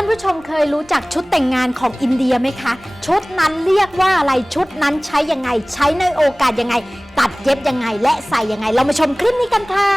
านผู้ชมเคยรู้จักชุดแต่งงานของอินเดียไหมคะ ชุดนั้นเรียกว่าอะไรชุดนั้นใช้ยังไง ใช้ในโอกาสยังไง ตัดเย็บยังไง และใส่ยังไง เรามาชมคลิปนี้กันค่ะ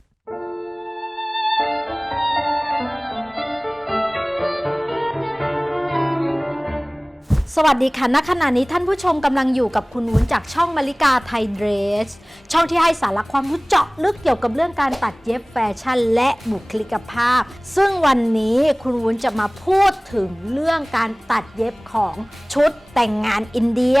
สวัสดีค่ะ ณ ขณะนี้ท่านผู้ชมกำลังอยู่กับคุณวุ้นจากช่องมาริกาไทยเดรส ช่องที่ให้สาระความรู้เจาะลึกเกี่ยวกับเรื่องการตัดเย็บแฟชั่นและบุคลิกภาพ ซึ่งวันนี้คุณวุ้นจะมาพูดถึงเรื่องการตัดเย็บของชุดแต่งงานอินเดีย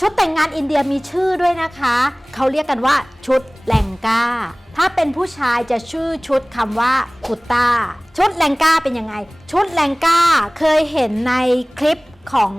ชุดแต่งงานอินเดียมีชื่อด้วยนะคะ เขาเรียกกันว่าชุดแลงกาถ้าเป็นผู้ชายจะชื่อชุดคำว่ากุตตาชุดแลงกาเป็นยังไง ชุดแลงกาเคยเห็นในคลิป ของ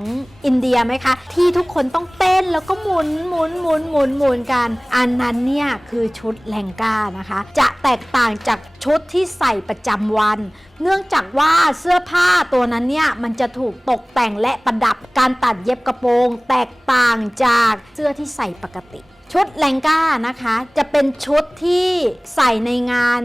อินเดียไหมคะ ที่ทุกคนต้องเต้นแล้วก็หมุนหมุนหมุนหมุนหมุนกัน อันนั้นเนี่ยคือชุดแลงกานะคะ จะแตกต่างจากชุดที่ใส่ประจำวัน เนื่องจากว่าเสื้อผ้าตัวนั้นเนี่ยมันจะถูกตกแต่งและประดับการตัดเย็บกระโปรง แตกต่างจากเสื้อที่ใส่ปกติ ชุดแลงกานะคะ จะเป็นชุดที่ใส่ในงาน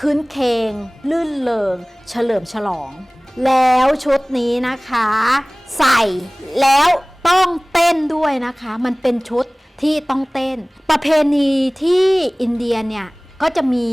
คืนเคง ลื่นเลิง เฉลิมฉลอง แล้วชุดนี้นะคะ ใส่แล้วต้องเต้นด้วยนะคะ มันเป็นชุดที่ต้องเต้น ประเพณีที่อินเดียเนี่ย ก็จะมี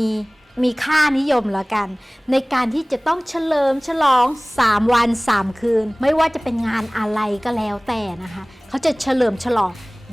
มีค่านิยมละกัน ในการที่จะต้องเฉลิมฉลอง 3 วัน 3 คืน ไม่ว่าจะเป็นงานอะไรก็แล้วแต่นะคะ เขาจะเฉลิมฉลอง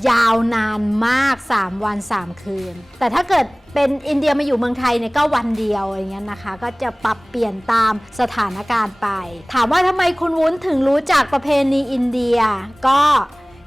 ยาวนานมาก 3 วัน 3 คืน แต่ถ้าเกิด เป็นอินเดียมาอยู่เมืองไทยเนี่ยก็วันเดียวอย่างเงี้ยนะคะ ก็จะปรับเปลี่ยนตามสถานการณ์ไป ถามว่าทำไมคุณวุ้นถึงรู้จักประเพณีอินเดีย ก็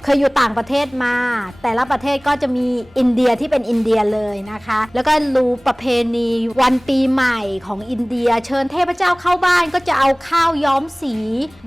เคยอยู่ต่างประเทศมา แต่ละประเทศก็จะมีอินเดียที่เป็นอินเดียเลยนะคะ แล้วก็รู้ประเพณีวันปีใหม่ของอินเดีย เชิญเทพเจ้าเข้าบ้านก็จะเอาข้าวย้อมสี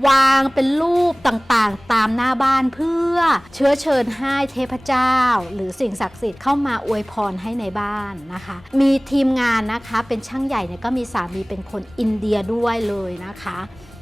วางเป็นรูปต่างๆ ตามหน้าบ้านเพื่อเชื้อเชิญให้เทพเจ้า หรือสิ่งศักดิ์สิทธิ์เข้ามาอวยพรให้ในบ้านนะคะ มีทีมงานนะคะเป็นช่างใหญ่เนี่ยก็มีสามีเป็นคนอินเดียด้วยเลยนะคะ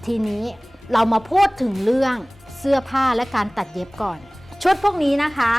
ทีนี้เรามาพูดถึงเรื่อง สื้อผ้าและการตัดเย็บก่อน ชุดพวกนี้นะคะ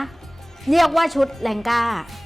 เรียกว่าชุดแลงกา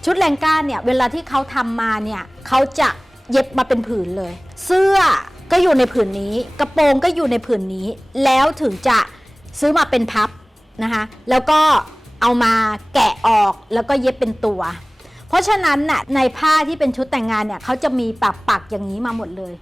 ชุดแลงกาเนี่ยเวลาที่เขาทำมาเนี่ยเขาจะเย็บมาเป็นผืนเลย เสื้อก็อยู่ในผืนนี้ กระโปรงก็อยู่ในผืนนี้ แล้วถึงจะซื้อมาเป็นพับนะคะแล้วก็เอามาแกะออกแล้วก็เย็บเป็นตัว เพราะฉะนั้นน่ะในผ้าที่เป็นชุดแต่งงานเนี่ยเขาจะมีปักปักๆอย่างนี้มาหมดเลย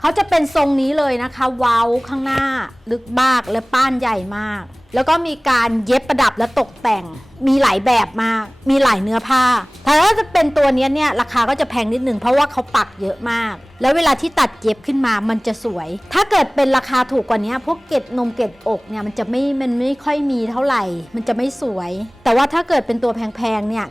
เขาจะเป็นทรงนี้เลยนะคะเว้าข้างหน้าลึกมากและป้านใหญ่มาก แล้วก็มีการเย็บประดับและตกแต่ง มีหลายแบบมาก มีหลายเนื้อผ้าถ้าจะเป็นตัวนี้เนี่ยราคาก็จะแพงนิดนึงเพราะว่าเขาปักเยอะมาก แล้วเวลาที่ตัดเย็บขึ้นมามันจะสวย ถ้าเกิดเป็นราคาถูกกว่านี้พวกเกล็ดนมเกล็ดอกเนี่ยมันจะไม่มันไม่ค่อยมีเท่าไหร่ มันจะไม่สวย แต่ว่าถ้าเกิดเป็นตัวแพงๆเนี่ย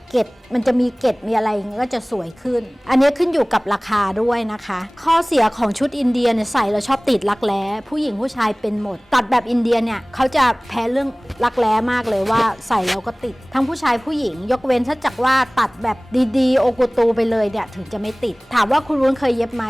เกล็ดมันจะมีเกล็ดมีอะไรก็จะสวยขึ้น อันนี้ขึ้นอยู่กับราคาด้วยนะคะ ข้อเสียของชุดอินเดียเนี่ยใส่แล้วชอบติดรักแร้ผู้หญิงผู้ชายเป็นหมด ตัดแบบอินเดียเนี่ยเขาจะแพ้เรื่องรักแร้มากเลยว่าใส่แล้วก็ติด ทั้งผู้ชายผู้หญิง ยกเว้นถ้าจากว่าตัดแบบดีๆ โอโกตูไปเลยเนี่ยถึงจะไม่ติด ถามว่าคุณรุ้นเคยเย็บไหม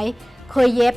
เคยเย็บ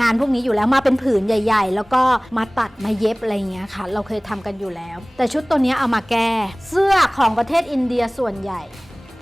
งานพวกนี้อยู่แล้วมาเป็นผืนใหญ่ ๆ แล้วก็มาตัดมาเย็บอะไรเงี้ยค่ะ เราเคยทำกันอยู่แล้ว แต่ชุดตัวนี้เอามาแก้ เสื้อของประเทศอินเดียส่วนใหญ่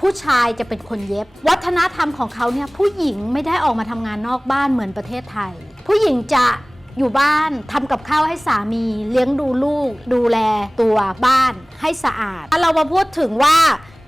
ผู้ชายจะเป็นคนเย็บ วัฒนธรรมของเขาเนี่ยผู้หญิงไม่ได้ออกมาทำงานนอกบ้านเหมือนประเทศไทย ผู้หญิงจะอยู่บ้านทำกับข้าวให้สามี เลี้ยงดูลูก ดูแลตัวบ้านให้สะอาดถ้าเรามาพูดถึงว่า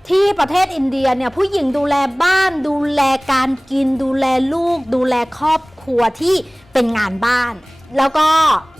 ที่ประเทศอินเดียเนี่ยผู้หญิงดูแลบ้านดูแลการกิน ดูแลลูก ดูแลครอบครัวที่เป็นงานบ้าน แล้วก็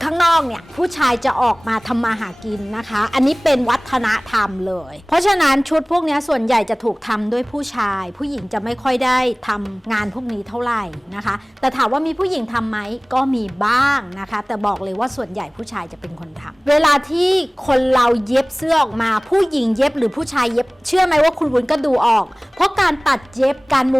ข้างนอกเนี่ยผู้ชายจะออกมาทำมาหากินนะคะ อันนี้เป็นวัฒนธรรมเลย เพราะฉะนั้นชุดพวกนี้ส่วนใหญ่จะถูกทำด้วยผู้ชาย ผู้หญิงจะไม่ค่อยได้ทำงานพวกนี้เท่าไหร่นะคะ แต่ถามว่ามีผู้หญิงทำไหมก็มีบ้างนะคะ แต่บอกเลยว่าส่วนใหญ่ผู้ชายจะเป็นคนทำเวลาที่คนเราเย็บเสื้อออกมา ผู้หญิงเย็บหรือผู้ชายเย็บ เชื่อไหมว่าคุณวุ้นก็ดูออก เพราะการตัดเย็บการมุ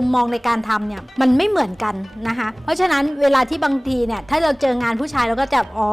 มมองในการทำเนี่ยมันไม่เหมือนกันนะคะ เพราะฉะนั้นเวลาที่บางทีเนี่ยถ้าเราเจองานผู้ชายเราก็จะอ๋อ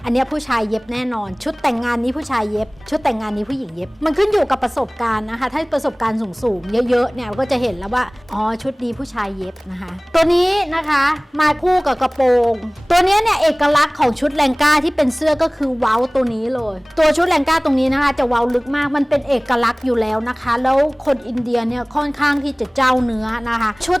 อันนี้ผู้ชายเย็บแน่นอน ชุดแต่งงานนี้ผู้ชายเย็บ ชุดแต่งงานนี้ผู้หญิงเย็บ มันขึ้นอยู่กับประสบการณ์นะคะ ถ้าประสบการณ์สูงๆเยอะๆเนี่ยเราก็จะเห็นแล้วว่าอ๋อชุดดีผู้ชายเย็บนะคะ ตัวนี้นะคะมาคู่กับกระโปรง ตัวนี้เนี่ยเอกลักษณ์ของชุดแลงก้าที่เป็นเสื้อก็คือเว้าตัวนี้เลย ตัวชุดแลงก้าตรงนี้นะคะ จะเว้าลึกมากมันเป็นเอกลักษณ์อยู่แล้วนะคะ แล้วคนอินเดียเนี่ยค่อนข้างที่จะเจ้าเนื้อนะคะ ชุด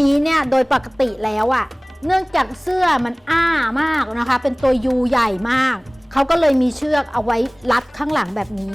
นี้เนี่ยโดยปกติแล้วอะ่ะ เนื่องจากเสื้อมันอ้ามากนะคะ เป็นตัวยูใหญ่มาก เขาก็เลยมีเชือกเอาไว้รัดข้างหลังแบบนี้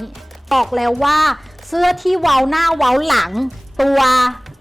บอกแล้วว่าเสื้อที่เว้าหน้าเว้าหลัง ตัว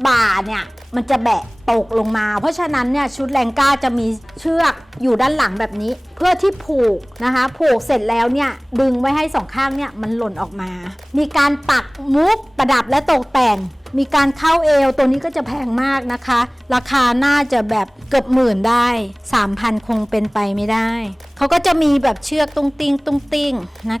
บ่าเนี่ยมันจะแบะตกลงมา เพราะฉะนั้นเนี่ยชุดแรงก้าจะมีเชือกอยู่ด้านหลังแบบนี้ เพื่อที่ผูกนะคะผูกเสร็จแล้วเนี่ยดึงไว้ให้สองข้างเนี่ยมันหล่นออกมา มีการปักมุกประดับและตกแต่ง มีการเข้าเอวตัวนี้ก็จะแพงมากนะคะ ราคาน่าจะแบบเกือบหมื่นได้ 3,000 คงเป็นไปไม่ได้ เขาก็จะมีแบบเชือกตุ้งติ้งตุ้งติ้งนะ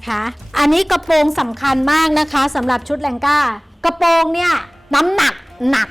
คะ อันนี้กระโปรงสำคัญมากนะคะสำหรับชุดแรงก้ากระโปรงเนี่ยน้ำหนักหนัก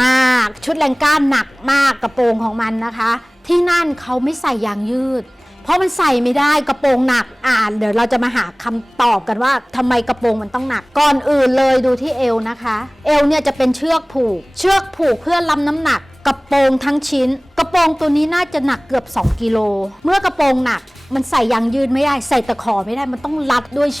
มากชุดแรงก้าหนักมากกระโปรงของมันนะคะ ที่นั่นเขาไม่ใส่ยางยืด เพราะมันใส่ไม่ได้กระโปรงหนักอ่านเดี๋ยวเราจะมาหาคำตอบกันว่าทำไมกระโปรงมันต้องหนัก ก่อนอื่นเลยดูที่เอวนะคะ เอวเนี่ยจะเป็นเชือกผูก เชือกผูกเพื่อรับน้ำหนัก กระโปรงทั้งชิ้น กระโปรงตัวนี้น่าจะหนักเกือบ 2 กิโล เมื่อกระโปรงหนัก มันใส่ยางยืดไม่ได้ ใส่ตะขอไม่ได้ มันต้องรัดด้วยเ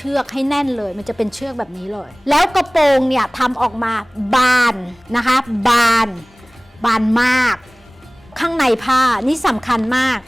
ชือกให้แน่นเลย มันจะเป็นเชือกแบบนี้เลย แล้วกระโปรงเนี่ยทำออกมาบานนะคะ บาน บานมาก ข้างในผ้านี่สำคัญมาก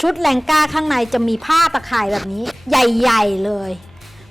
ชุดแรงก้าข้างในจะมีผ้าตะข่ายแบบนี้ ใหญ่ ๆเลย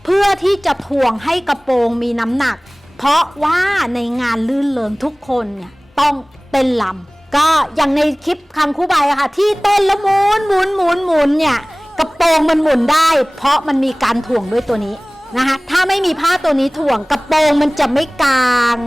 เพื่อที่จะถ่วงให้กระโปรงมีน้ำหนัก เพราะว่าในงานลื่นเริงทุกคนเนี่ยต้องเต้นลำก็อย่างในคลิปคังคู่ใบอะค่ะ ที่เต้นแล้วหมุนหมุนหมุนหมุนเนี่ยกระโปรงมันหมุนได้ เพราะมันมีการถ่วงด้วยตัวนี้นะคะถ้าไม่มีผ้าตัวนี้ถ่วงกระโปรงมันจะไม่กลาง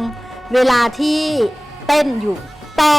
เวลาที่เต้นอยู่ แต่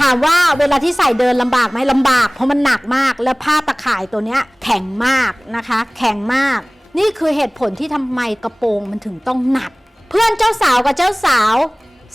ถามว่าเวลาที่ใส่เดินลำบากไหมลำบาก เพราะมันหนักมากแล้วผ้าตะข่ายตัวเนี้ยแข็งมากนะคะ แข็งมาก นี่คือเหตุผลที่ทำไมกระโปรงมันถึงต้องหนัก เพื่อนเจ้าสาวกับเจ้าสาว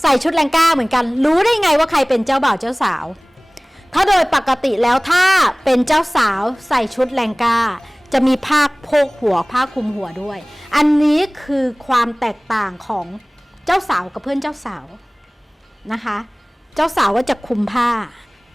ใส่ชุดแรงก้าเหมือนกัน รู้ได้ไงว่าใครเป็นเจ้าบ่าวเจ้าสาว ถ้าโดยปกติแล้วถ้าเป็นเจ้าสาวใส่ชุดแรงก้า จะมีผ้าโพกหัวผ้าคลุมหัวด้วย อันนี้คือความแตกต่างของเจ้าสาวกับเพื่อนเจ้าสาวนะคะ เจ้าสาวก็จะคลุมผ้า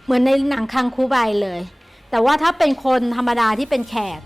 เหมือนในหนังคังคูใบเลย แต่ว่าถ้าเป็นคนธรรมดาที่เป็นแขก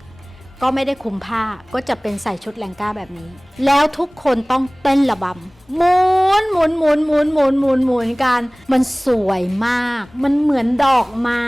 ก็ไม่ได้คลุมผ้าก็จะเป็นใส่ชุดแรงก้าแบบนี้ แล้วทุกคนต้องเต้นระบำหมุนหมุนหมุนหมุนหมุนหมุนหมุนกันมันสวยมาก มันเหมือนดอกไม้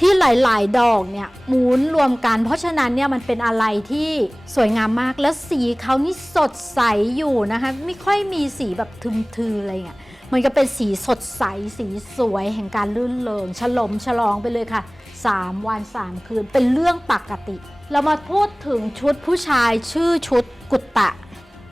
ที่หลาย ๆ ดอกเนี่ยหมุนรวมกัน เพราะฉะนั้นเนี่ยมันเป็นอะไรที่สวยงามมากแล้วสีเขานี่สดใสอยู่นะคะ ไม่ค่อยมีสีแบบทึมๆอะไรเงี้ย มันก็เป็นสีสดใสสีสวยแห่งการลื่นเริงฉลมฉลองไปเลยค่ะ 3 วัน 3 คืนเป็นเรื่องปกติ เรามาพูดถึงชุดผู้ชายชื่อชุดกุตตะ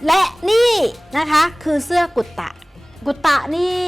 และนี่นะคะคือเสื้อกุตตะ กุตตะนี่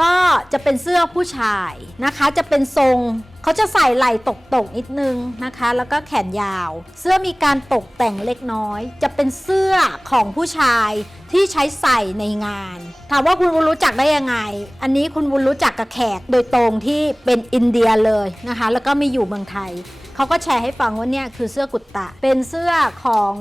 ก็จะเป็นเสื้อผู้ชายนะคะ จะเป็นทรง เขาจะใส่ไหล่ตกๆนิดนึงนะคะ แล้วก็แขนยาว เสื้อมีการตกแต่งเล็กน้อย จะเป็นเสื้อของผู้ชายที่ใช้ใส่ในงาน ถามว่าคุณวุ้นรู้จักได้ยังไง อันนี้คุณวุ้นรู้จักกับแขกโดยตรงที่เป็นอินเดียเลยนะคะ แล้วก็มีอยู่เมืองไทย เขาก็แชร์ให้ฟังว่าเนี่ยคือเสื้อกุตตะ เป็นเสื้อของ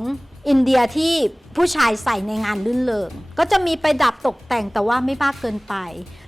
อินเดียที่ผู้ชายใส่ในงานลื่นเริงก็จะมีไปดับตกแต่งแต่ว่าไม่มากเกินไป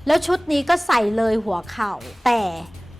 แล้วชุดนี้ก็ใส่เลยหัวเข่าแต่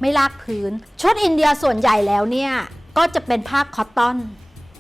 ไม่ลากพื้น ชุดอินเดียส่วนใหญ่แล้วเนี่ย ก็จะเป็นผ้าคอตตอน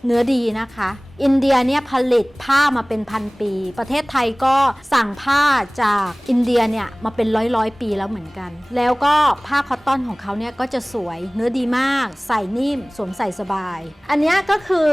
เนื้อดีนะคะ อินเดียเนี่ยผลิตผ้ามาเป็นพันปี ประเทศไทยก็สั่งผ้าจากอินเดียเนี่ยมาเป็นร้อยร้อยปีแล้วเหมือนกัน แล้วก็ผ้าคอตตอนของเขาเนี่ยก็จะสวยเนื้อดีมาก ใส่นิ่ม สวมใส่สบาย อันนี้ก็คือ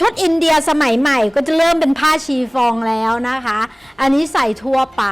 ชุดอินเดียสมัยใหม่ก็จะเริ่มเป็นผ้าชีฟองแล้วนะคะ อันนี้ใส่ทั่วไป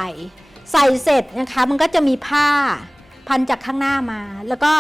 ใส่เสร็จนะคะมันก็จะมีผ้า พันจากข้างหน้ามา แล้วก็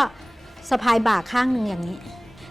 สะพายบ่าข้างหนึ่งอย่างนี้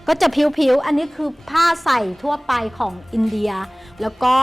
ก็จะผิวๆ อันนี้คือผ้าใส่ทั่วไปของอินเดีย แล้วก็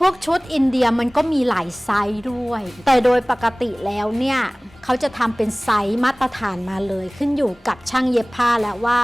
พวกชุดอินเดียมันก็มีหลายไซส์ด้วย แต่โดยปกติแล้วเนี่ยเขาจะทำเป็นไซส์มาตรฐานมาเลย ขึ้นอยู่กับช่างเย็บผ้าแล้วว่า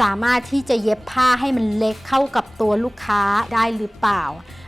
สามารถที่จะเย็บผ้าให้มันเล็กเข้ากับตัวลูกค้าได้หรือเปล่า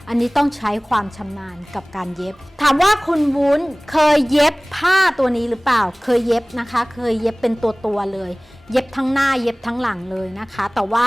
อันนี้ต้องใช้ความชำนาญกับการเย็บ ถามว่าคุณวุ้นเคยเย็บ ผ้าตัวนี้หรือเปล่าเคยเย็บนะคะ เคยเย็บเป็นตัวตัวๆเลย เย็บทั้งหน้าเย็บทั้งหลังเลยนะคะ แต่ว่า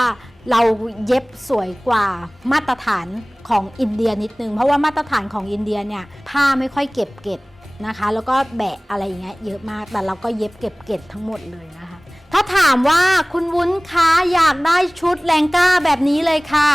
เราเย็บสวยกว่ามาตรฐานของอินเดียนิดนึง เพราะว่ามาตรฐานของอินเดียเนี่ยผ้าไม่ค่อยเก็บเก็บนะคะ แล้วก็แบะอะไรอย่างเงี้ยเยอะมาก แต่เราก็เย็บเก็บเก็บทั้งหมดเลยนะคะ ถ้าถามว่าคุณวุ้นคะอยากได้ชุดแรงก้าแบบนี้เลยค่ะ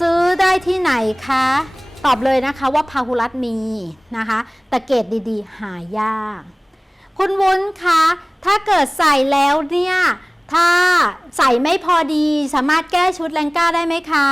ซื้อได้ที่ไหนคะ ตอบเลยนะคะว่าพาหุรัตมีนะคะ แต่เกรดดีๆ หายาก คุณวุ้นคะถ้าเกิดใส่แล้วเนี่ย ถ้าใส่ไม่พอดีสามารถแก้ชุดแรงก้าได้ไหมคะ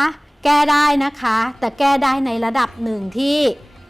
แก้ได้นะคะ แต่แก้ได้ในระดับหนึ่งที่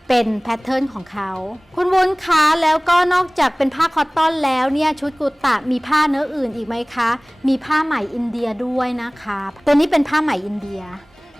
เป็นแพทเทิร์นของเขา คุณวุ้นคะแล้วก็นอกจากเป็นผ้าคอตตอนแล้วเนี่ยชุดกุตะมีผ้าเนื้ออื่นอีกไหมคะ มีผ้าไหมอินเดียด้วยนะคะ ตัวนี้เป็นผ้าไหมอินเดีย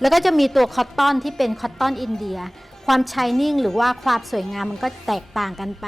แล้วก็จะมีตัวคอตตอนที่เป็นคอตตอนอินเดีย ความชายนิ่งหรือว่าความสวยงามมันก็แตกต่างกันไป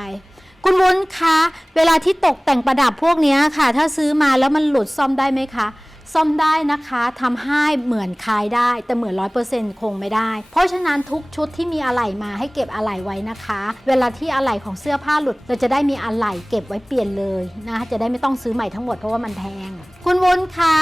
คุณวุ้นคะ เวลาที่ตกแต่งประดับพวกนี้ค่ะ ถ้าซื้อมาแล้วมันหลุดซ่อมได้ไหมคะ ซ่อมได้นะคะทำให้เหมือนคลายได้ แต่เหมือนร้อยเปอร์เซ็นต์คงไม่ได้ เพราะฉะนั้นทุกชุดที่มีอะไหล่มาให้เก็บอะไหล่ไว้นะคะ เวลาที่อะไหล่ของเสื้อผ้าหลุด เราจะได้มีอะไหล่เก็บไว้เปลี่ยนเลยนะคะจะได้ไม่ต้องซื้อใหม่ทั้งหมดเพราะว่ามันแพง คุณวุ้นคะ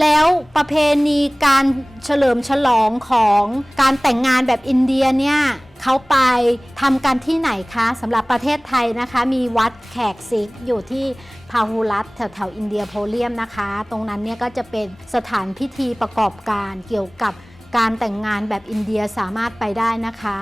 แล้วประเพณีการเฉลิมฉลองของการแต่งงานแบบอินเดียเนี่ย เขาไปทำกันที่ไหนคะสำหรับประเทศไทยนะคะ มีวัดแขกซิกอยู่ที่พาหุรัตแถวแถวๆอินเดียโพเลียมนะคะ ตรงนั้นเนี่ยก็จะเป็นสถานพิธีประกอบการเกี่ยวกับการแต่งงานแบบอินเดียสามารถไปได้นะคะ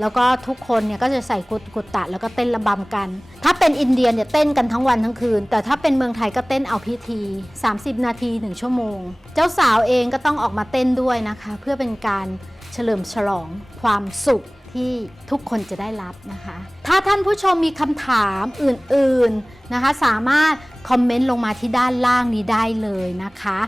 แล้วก็ทุกคนเนี่ยก็จะใส่กุตกุตะแล้วก็เต้นระบำกัน ถ้าเป็นอินเดียเนี่ยเต้นกันทั้งวันทั้งคืน แต่ถ้าเป็นเมืองไทยก็เต้นเอาพิธี 30 นาที 1 ชั่วโมง เจ้าสาวเองก็ต้องออกมาเต้นด้วยนะคะ เพื่อเป็นการเฉลิมฉลองความสุข ที่ทุกคนจะได้รับนะคะ ถ้าท่านผู้ชมมีคำถามอื่นๆนะคะ สามารถคอมเมนต์ลงมาที่ด้านล่างนี้ได้เลยนะคะ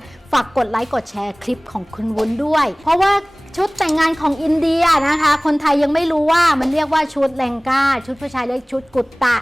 ฝากกดไลค์กดแชร์คลิปของคุณวุ้นด้วย เพราะว่าชุดแต่งงานของอินเดียนะคะ คนไทยยังไม่รู้ว่ามันเรียกว่าชุดแลงกาชุดผู้ชายเรียกชุดกุตตะ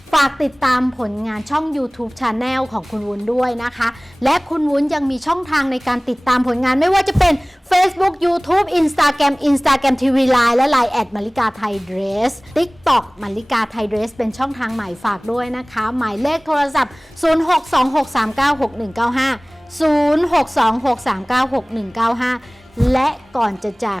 ฝากติดตามผลงานช่อง YouTube Channel ของคุณวุ้นด้วยนะคะ และคุณวุ้นยังมีช่องทางในการติดตามผลงานไม่ว่าจะเป็น Facebook YouTube Instagram Instagram TV Line และ Line แอดมาริกาไทยเดรส TikTok มาริกาไทยเดรส เป็นช่องทางใหม่ฝากด้วยนะคะ หมายเลขโทรศัพท์ 0626396195 และก่อนจะจาก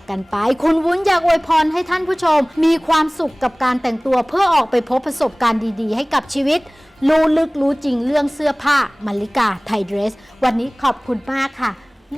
กันไป คุณวุ้นอยากอวยพรให้ท่านผู้ชม มีความสุขกับการแต่งตัวเพื่อออกไปพบประสบการณ์ดีๆ ให้กับชีวิต รู้ลึกรู้จริงเรื่องเสื้อผ้ามาริกาไทยเดรส วันนี้ขอบคุณมากค่ะ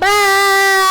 บาย